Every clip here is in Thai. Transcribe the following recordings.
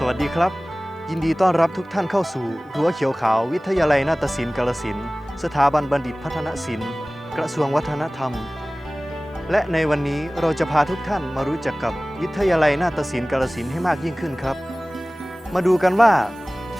สวัสดีครับ ยินดีต้อนรับทุกท่านเข้าสู่รั้วเขียวขาว วิทยาลัยนาฏศิลป์กาลสินสถาบันบัณฑิตพัฒนศิลป์กระทรวงวัฒนธรรม และในวันนี้เราจะพาทุกท่านมารู้จักกับวิทยาลัยนาฏศิลป์กาลสินให้มากยิ่งขึ้นครับ มาดูกันว่า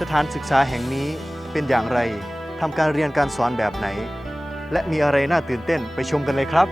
สถานศึกษาแห่งนี้เป็นอย่างไรทำการเรียนการสอนแบบไหน และมีอะไรน่าตื่นเต้นไปชมกันเลยครับ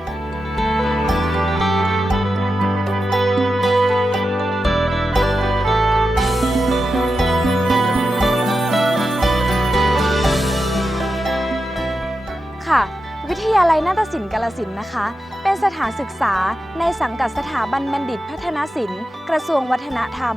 ลัยนาฏศิลป์กาลสิล์นะคะ เป็นสถานศึกษาในสังกัดสถาบันบัณฑิตพัฒนศิลป์ กระทรวงวัฒนธรรม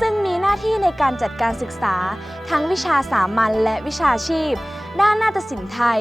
ซึ่งมีหน้าที่ในการจัดการศึกษา ทั้งวิชาสามัญและวิชาชีพ ด้านนาฏศิลป์ไทย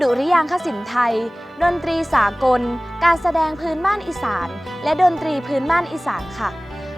ดุริยางคศิลป์ไทย ดนตรีสากล การแสดงพื้นบ้านอีสาน และดนตรีพื้นบ้านอีสานค่ะ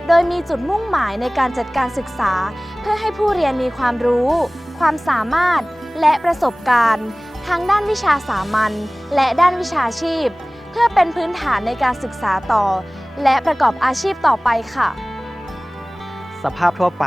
โดยมีจุดมุ่งหมายในการจัดการศึกษา เพื่อให้ผู้เรียนมีความรู้ ความสามารถ และประสบการณ์ ทั้งด้านวิชาสามัญและด้านวิชาชีพ เพื่อเป็นพื้นฐานในการศึกษาต่อ และประกอบอาชีพต่อไปค่ะ สภาพทั่วไป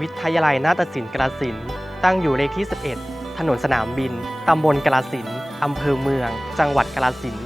วิทยาลัยนาฏศิลป์กราสินตั้งอยู่เลขที่ 11 ถนนสนามบิน ตำบลกราสินอำเภอเมือง จังหวัดกราสิน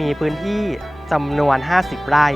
มีพื้นที่จำนวน 50 ไร่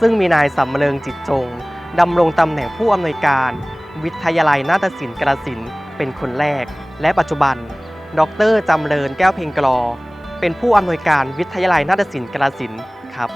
ซึ่งมีนายสำเริงจิตจงดำรงตำแหน่งผู้อำนวยการ วิทยาลัยนาฏศิลป์กราสินเป็นคนแรก และปัจจุบัน ดรจำเริญแก้วเพ็งกลอ เป็นผู้อำนวยการวิทยาลัยนาฏศิลป์กราสินธุ์ครับ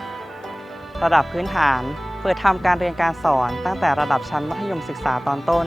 ระดับพื้นฐานเปิดทำการเรียนการสอน ตั้งแต่ระดับชั้นมัธยมศึกษาตอนต้น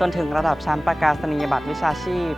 จนถึงระดับชั้นประกาศนียบัตรวิชาชีพ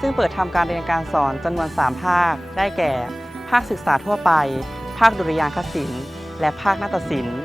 ซึ่งเปิดทำการเรียนการสอนจำนวน 3 ภาค ได้แก่ ภาคศึกษาทั่วไป ภาคดุริยางคศิลป์ และภาคนาฏศิลป์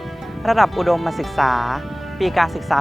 ระดับอุดมศึกษา ปีการศึกษา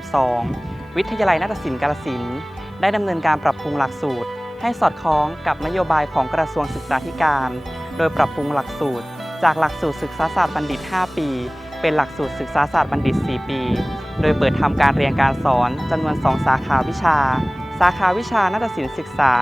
2562 วิทยาลัยนาฏศิลป์กาฬสินธุ์ได้ดำเนินการปรับปรุงหลักสูตร ให้สอดคล้องกับนโยบายของกระทรวงศึกษาธิการ โดยปรับปรุงหลักสูตร จากหลักสูตรศึกษาศาสตร์บัณฑิต 5 ปี เป็นหลักสูตรศึกษาศาสตร์บัณฑิต 4 ปี โดยเปิดทำการเรียนการสอนจำนวน 2 สาขาวิชา สาขาวิชานาฏศิลป์ศึกษา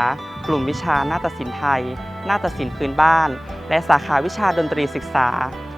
กลุ่มวิชานาฏศิลป์ไทย นาฏศิลป์พื้นบ้าน และสาขาวิชาดนตรีศึกษา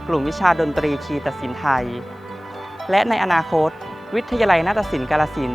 กลุ่มวิชาดนตรีคีตศิลป์ไทย และในอนาคต วิทยาลัยนาฏศิลป์กาลสิน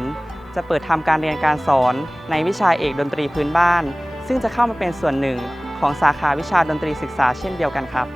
จะเปิดทำการเรียนการสอนในวิชาเอกดนตรีพื้นบ้าน ซึ่งจะเข้ามาเป็นส่วนหนึ่งของสาขาวิชาดนตรีศึกษาเช่นเดียวกันครับ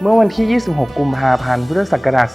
เมื่อวันที่ 26 กุมภาพันธ์ พุทธศักราช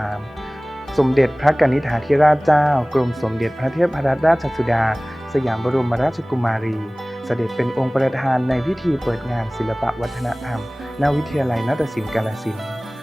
2533 สมเด็จพระกนิษฐาธิราชเจ้า กรมสมเด็จพระเทพรัตนราชสุดา สยามบรมราชกุมารี เสด็จเป็นองค์ประธานในพิธีเปิดงานศิลปวัฒนธรรม ณ วิทยาลัยนาฏศิลป์กาฬสิน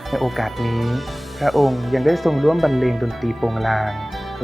ในโอกาสนี้ พระองค์ยังได้ทรงร่วมบรรเลงดนตรีโปงลาง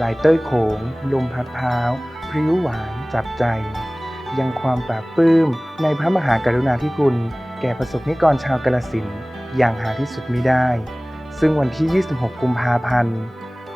ลายเต้ยโขง ลมพัดพร้าวพริ้วหวานจับใจ ยังความปราบปลื้มในพระมหากรุณาธิคุณ แก่ประสบนิกรชาวกาลสินอย่างหาที่สุดมิได้ ซึ่งวันที่ 26 กุมภาพันธ์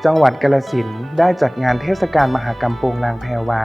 จังหวัดกาลสินได้จัดงานเทศกาลมหากรรมโปงลางแพรวา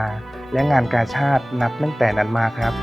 และงานกาชาตินับตั้งแต่นั้นมาครับ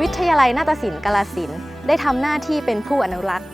วิทยาลัยนาฏศิลป์กาลสิน ได้ทำหน้าที่เป็นผู้อนุรักษ์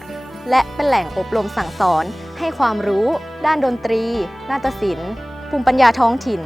และเป็นแหล่งอบรมสั่งสอน ให้ความรู้ ด้านดนตรี นาฏศิลป์ภูมิปัญญาท้องถิ่น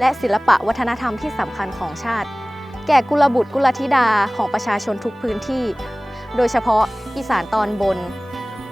และศิลปะวัฒนธรรมที่สำคัญของชาติ แก่กุลบุตรกุลธิดาของประชาชนทุกพื้นที่ โดยเฉพาะอีสานตอนบน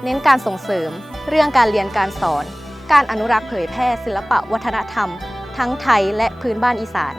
เน้นการส่งเสริม เรื่องการเรียนการสอน การอนุรักษ์เผยแพร่ศิลปะวัฒนธรรม ทั้งไทยและพื้นบ้านอีสาน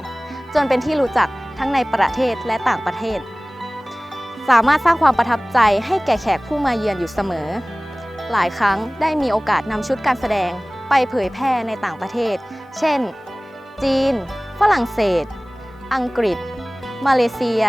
จนเป็นที่รู้จักทั้งในประเทศและต่างประเทศ สามารถสร้างความประทับใจให้แก่แขกผู้มาเยือนอยู่เสมอ หลายครั้งได้มีโอกาสนำชุดการแสดงไปเผยแพร่ในต่างประเทศ เช่น จีน ฝรั่งเศส อังกฤษ มาเลเซีย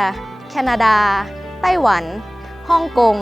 แคนาดา ไต้หวัน ฮ่องกง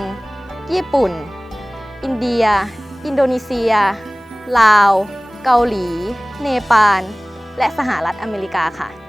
ญี่ปุ่น อินเดีย อินโดนีเซีย ลาว เกาหลี เนปาล และสหรัฐอเมริกาค่ะ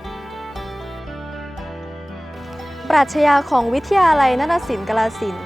รัชญาของวิทยาลัยนาฏศิลป์กาลสิน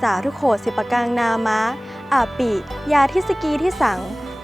สาธุโขศิปกังนามะ อาปิ ยาทิสกีที่สัง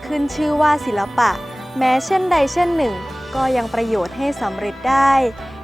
ขึ้นชื่อว่าศิลปะ แม้เช่นใดเช่นหนึ่ง ก็ยังประโยชน์ให้สำเร็จได้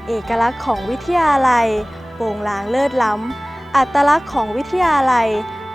เอกลักษณ์ของวิทยาลัย โปร่งลางเลิศล้ำ อัตลักษณ์ของวิทยาลัย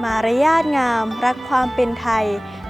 มารยาทงาม รักความเป็นไทย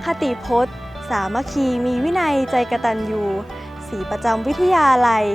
คติพจน์ สามัคคีมีวินัยใจกตัญญูสีประจำวิทยาลัย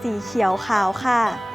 สีเขียวขาวค่ะ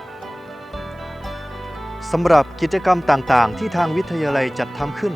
สำหรับกิจกรรมต่างๆ ที่ทางวิทยาลัยจัดทำขึ้น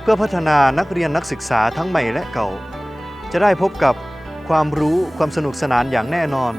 เพื่อพัฒนานักเรียนนักศึกษาทั้งใหม่และเก่า จะได้พบกับความรู้ความสนุกสนานอย่างแน่นอน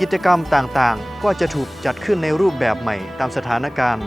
กิจกรรมต่างๆ ก็จะถูกจัดขึ้นในรูปแบบใหม่ตามสถานการณ์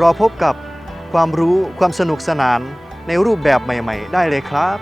รอพบกับความรู้ความสนุกสนานในรูปแบบใหม่ ๆ ได้เลยครับ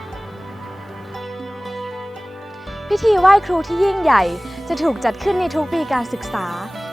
พิธีไหว้ครูที่ยิ่งใหญ่จะถูกจัดขึ้นในทุกปีการศึกษา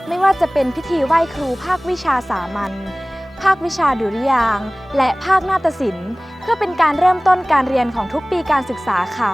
ไม่ว่าจะเป็นพิธีไหว้ครูภาควิชาสามัญภาควิชาดุริยาง และภาคนาฏศิลป์ เพื่อเป็นการเริ่มต้นการเรียนของทุกปีการศึกษาค่ะ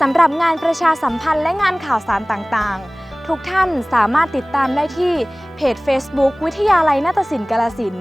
สำหรับงานประชาสัมพันธ์และงานข่าวสารต่างๆ ทุกท่านสามารถติดตามได้ที่เพจ Facebook วิทยาลัยนาฏศิลป์กาลสิน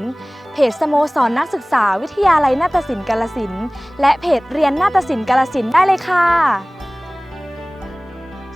เพจสโมสรนักศึกษาวิทยาลัยนาฏศิลป์กาลสินและเพจเรียนนาฏศิลป์กาลสินได้เลยค่ะ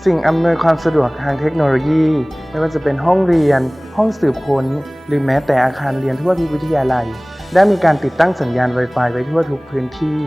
สิ่งอำนวยความสะดวกทางเทคโนโลยี ไม่ว่าจะเป็นห้องเรียน ห้องสืบค้น หรือแม้แต่อาคารเรียนทั่วทุกวิทยาลัย ได้มีการติดตั้งสัญญาณ Wi-Fi ไว้ทั่วทุกพื้นที่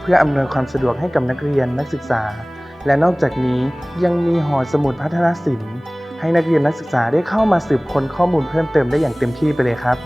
เพื่ออำนวยความสะดวกให้กับนักเรียนนักศึกษา และนอกจากนี้ยังมีหอสมุดพัฒนศิลป์ ให้นักเรียนนักศึกษาได้เข้ามาสืบค้นข้อมูลเพิ่มเติมได้อย่างเต็มที่ไปเลยครับ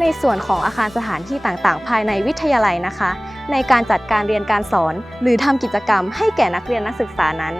ในส่วนของอาคารสถานที่ต่างๆ ภายในวิทยาลัยนะคะ ในการจัดการเรียนการสอน หรือทำกิจกรรมให้แก่นักเรียนนักศึกษานั้น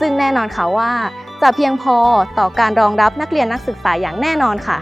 ซึ่งแน่นอนค่ะว่าจะเพียงพอต่อการรองรับนักเรียนนักศึกษาอย่างแน่นอนค่ะ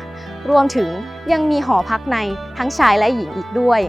รวมถึงยังมีหอพักในทั้งชายและหญิงอีกด้วย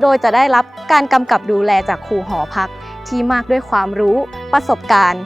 โดยจะได้รับการกำกับดูแลจากครูหอพักที่มากด้วยความรู้ประสบการณ์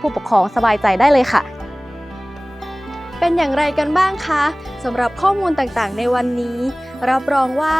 ผู้ปกครองสบายใจได้เลยค่ะ เป็นอย่างไรกันบ้างคะสำหรับข้อมูลต่างๆ ในวันนี้ รับรองว่า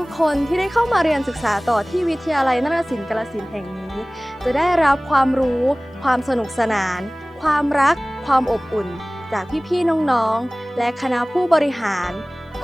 ทุกๆ คนที่ได้เข้ามาเรียนศึกษาต่อที่วิทยาลัยนาฏศิลป์กาฬสินแห่งนี้ จะได้รับความรู้ ความสนุกสนาน ความรัก ความอบอุ่น จากพี่ๆ น้องๆ และคณะผู้บริหาร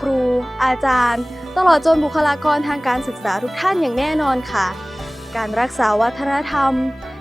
ครู อาจารย์ ตลอดจนบุคลากรทางการศึกษาทุกท่านอย่างแน่นอนค่ะ การรักษาวัฒนธรรม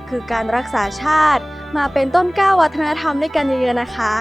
คือการรักษาชาติ มาเป็นต้นก้าวัฒนธรรมด้วยกันเยอะๆนะคะ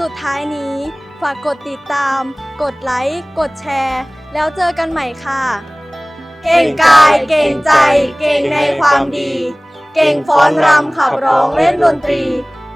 สุดท้ายนี้ ฝากกดติดตาม กดไลค์ กดแชร์ แล้วเจอกันใหม่ค่ะ เก่งกายเก่งใจ เก่งในความดี เก่งฟ้อนรำขับร้องเล่นดนตรี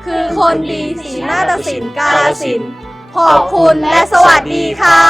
คือคนดีสีนาฏศิลป์กาลสินธุ์ขอบคุณและสวัสดีค่ะ